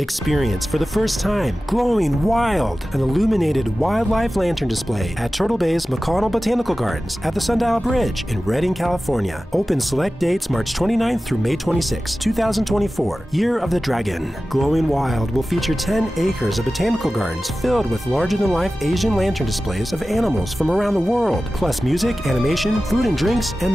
Experience for the first time Glowing Wild, an illuminated wildlife lantern display at Turtle Bay's McConnell Botanical Gardens at the Sundial Bridge in Redding, California. Open select dates March 29th through May 26, 2024, Year of the Dragon. Glowing Wild will feature 10 acres of botanical gardens filled with larger than life Asian lantern displays of animals from around the world, plus music, animation, food and drinks, and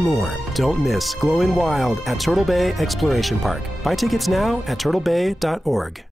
more. Don't miss Glowing Wild at Turtle Bay Exploration Park. Buy tickets now at turtlebay.org.